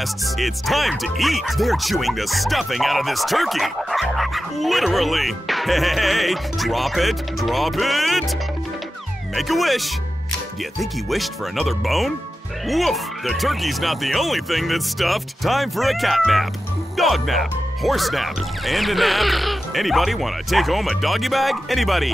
guests, it's time to eat. They're chewing the stuffing out of this turkey. Literally. Hey, drop it, drop it. Make a wish. Do you think he wished for another bone? Woof! The turkey's not the only thing that's stuffed. Time for a cat nap, dog nap, horse nap, and a nap. Anybody want to take home a doggy bag? Anybody?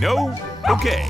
No? Okay.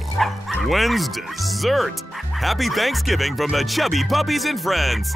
When's dessert? Happy Thanksgiving from the Chubby Puppies and Friends.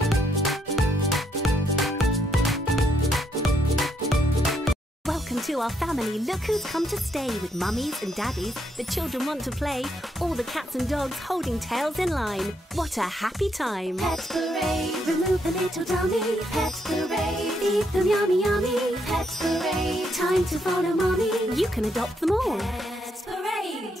To our family. Look who's come to stay with mummies and daddies. The children want to play. All the cats and dogs holding tails in line. What a happy time. Pet parade, remove the little dummy. Pet parade, eat them yummy yummy. Pet parade, time to follow mommy. You can adopt them all. Pet parade.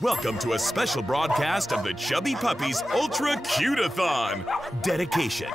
Welcome to a special broadcast of the Chubby Puppies Ultra Cute-a-thon. Dedication,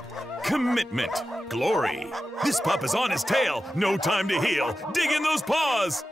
commitment, glory. This pup is on his tail. No time to heal. Dig in those paws.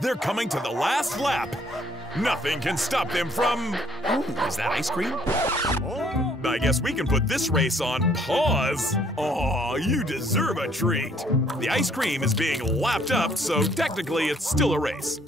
They're coming to the last lap. Nothing can stop them from. Ooh, is that ice cream? I guess we can put this race on pause. Aw, you deserve a treat. The ice cream is being lapped up, so technically it's still a race.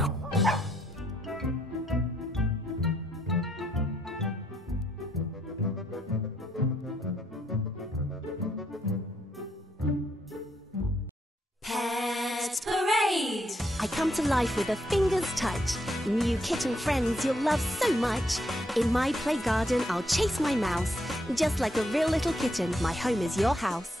Come to life with a finger's touch. New kitten friends you'll love so much. In my play garden, I'll chase my mouse. Just like a real little kitten, my home is your house.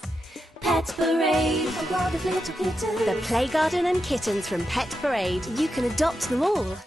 Pet parade, a world of little kittens. The play garden and kittens from Pet Parade. You can adopt them all.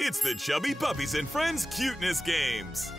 It's the Chubby Puppies and Friends Cuteness Games.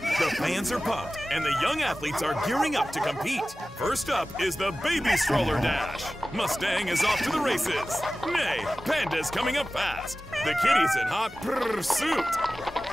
The fans are pumped, and the young athletes are gearing up to compete. First up is the Baby Stroller Dash. Mustang is off to the races. Nay, Panda's coming up fast. The kitty's in hot pursuit.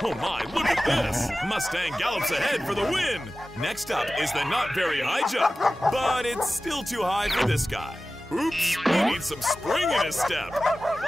Oh my, look at this! Mustang gallops ahead for the win! Next up is the not very high jump, but it's still too high for this guy. Oops, he needs some spring in his step.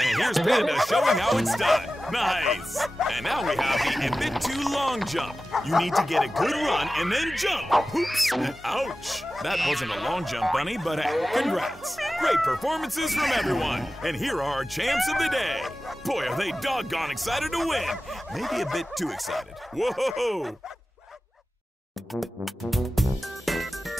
And here's Panda showing how it's done. Nice. And now we have the a bit too long jump. You need to get a good run and then jump. Oops, ouch. That wasn't a long jump, Bunny, but congrats. Great performances from everyone. And here are our champs of the day. Boy, are they doggone excited to win. Maybe a bit too excited. Whoa!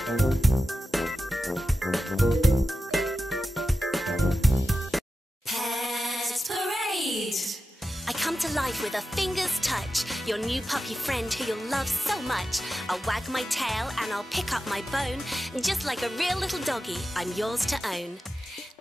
Pet parade. I come to life with a finger's touch. Your new puppy friend who you'll love so much. I'll wag my tail and I'll pick up my bone. Just like a real little doggy, I'm yours to own.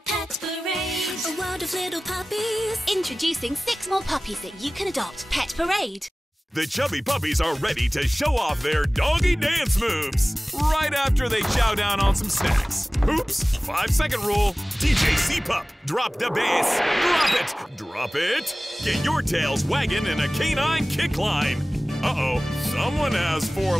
Pet parade. A world of little puppies. Introducing six more puppies that you can adopt. Pet Parade. The Chubby Puppies are ready to show off their doggy dance moves right after they chow down on some snacks. Oops, five second rule. DJ C Pup, drop the bass. Drop it, drop it. Get your tails wagging in a canine kick line. Uh oh, someone has four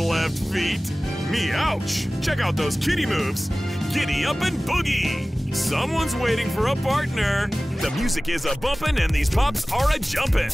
left feet. Me ouch. Check out those kitty moves. Giddy up and boogie. Someone's waiting for a partner. The music is a bumpin' and these pups are a jumpin'.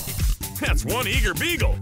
That's one eager beagle.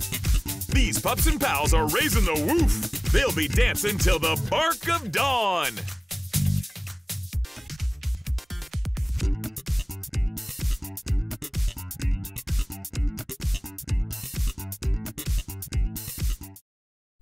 These pups and pals are raising the woof. They'll be dancing till the bark of dawn.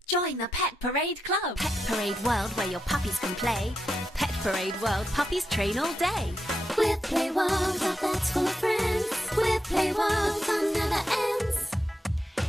Join the Pet Parade Club. Pet Parade World where your puppies can play. Pet Parade World puppies train all day. With Play World, a pet's full of friends. With Play World, fun never ends.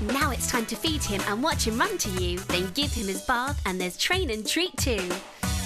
Now it's time to feed him and watch him run to you. Then give him his bath and there's train and treat too.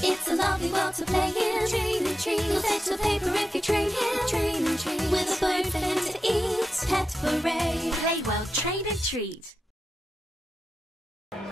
It's a lovely world to play in. Train and treat. You'll fetch the paper if you train him. Train and treat. With a bird for him to eat. Pet Parade. Play well, train and treat.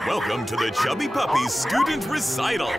Welcome to the Chubby Puppies Student Recital.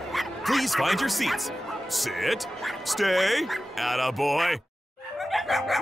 Please find your seats. Sit, stay, attaboy.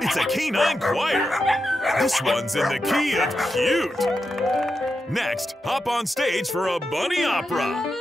It's a canine choir. This one's in the key of cute. Next, hop on stage for a bunny opera.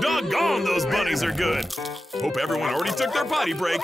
Doggone, those bunnies are good. Hope everyone already took their potty break.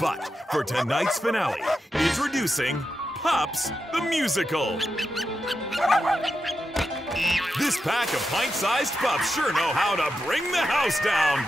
But for tonight's finale, introducing Pups the Musical. This pack of pint-sized pups sure know how to bring the house down.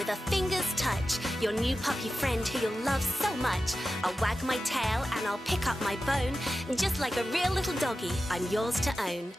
With a finger's touch, your new puppy friend who you'll love so much. I'll wag my tail and I'll pick up my bone. Just like a real little doggy, I'm yours to own.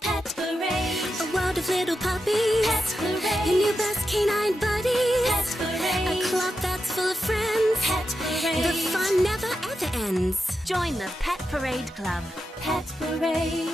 Pet Parade. A world of little puppies. Pet Parade. Your new best canine buddies. Pet Parade. A club that's full of friends. Pet Parade. The fun never ever ends. Join the Pet Parade Club. Pet Parade.